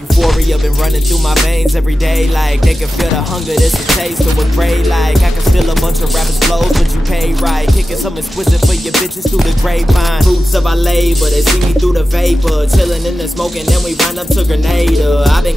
Euphoria been running through my veins every day Like they can feel the hunger, this a taste of a grade Like I can steal a bunch of rappers blows, but you pay right Kicking some exquisite for your bitches through the grapevine. Fruits of our labor, they see me through the vapor Chilling in the smoke and then we run up to Grenada I've been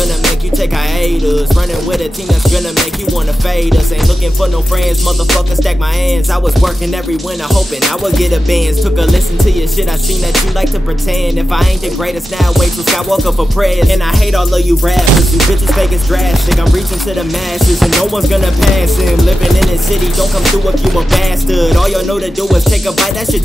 gonna make you take hiatus. Running with a team that's gonna make you wanna fade us. Ain't looking for no friends, motherfucker, stack my hands. I was working every winter, hoping I would get a Benz. Took a listen to your shit, I seen that you like to pretend. If I ain't the greatest now, wait till Skywalker for prayers. And I hate all of you rappers, you bitches fake as drastic. I'm reaching to the masses, and no one's gonna pass him. Living in this city, don't come through if you a bastard. All you all know to do is take a bite, that shit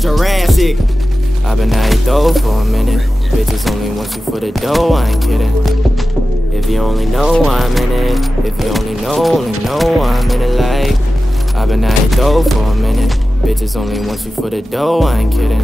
Jurassic. I've been out though for a minute. Bitches only want you for the dough, I ain't kidding. If you only know I'm in it. If you only know, only know I'm in it like. I've been out though for a minute. Bitches only want you for the dough, I ain't kidding.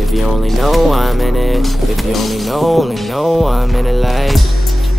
If you only know I'm in it. If you only know, only know I'm in it like.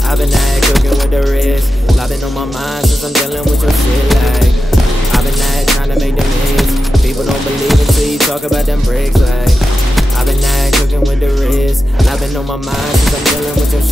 I've been out cooking with the wrist. Been on my mind since I'm dealing with your shit like. I've been out trying to make them hits. People don't believe until you talk about them bricks like. I've been out cooking with the wrist. Been on my mind since I'm dealing with your shit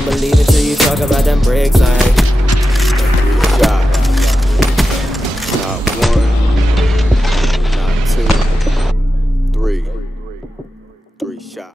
don't believe until you talk about them bricks like.